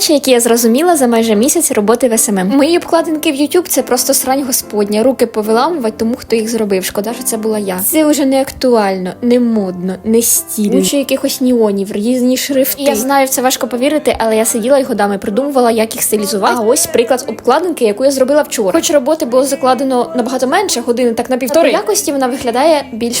речі, які я зрозуміла за майже місяць роботи в СММ. Мої обкладинки в YouTube – це просто срань господня. Руки повиламувати тому, хто їх зробив. Шкода, що це була я. Це вже не актуально, не модно, не стильно. Куча якихось неонів, різні шрифти. Я знаю, це важко повірити, але я сиділа і годами придумувала, як їх стилізувати. А ось приклад обкладинки, яку я зробила вчора. Хоч роботи було закладено набагато менше, години так на півтори. якості вона виглядає більш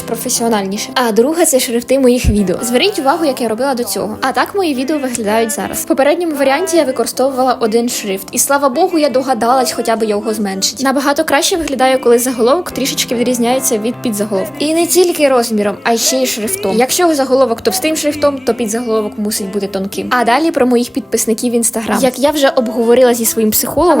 професіональніше. А друга це шрифти моїх відео. Зверніть увагу, як я робила до цього. А так мої відео виглядають зараз. В попередньому варіанті я використовувала один шрифт, і слава Богу, я догадалась хоча б його зменшити. Набагато краще виглядає, коли заголовок трішечки відрізняється від підзаголовку. І не тільки розміром, а ще й шрифтом. Якщо заголовок товстим шрифтом, то підзаголовок мусить бути тонким. А далі про моїх підписників в інстаграм. Як я вже обговорила зі своїм психологом,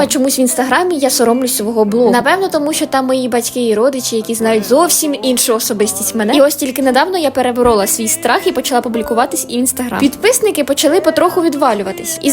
а чомусь в інстаграмі я соромлюсь свого блогу. Напевно, тому що там мої батьки і родичі, які знають зовсім іншу особистість мене. І ось тільки недавно я переборола свій страх і почала публікуватись і в інстаграм. Підписники почали потроху відвалюватись. І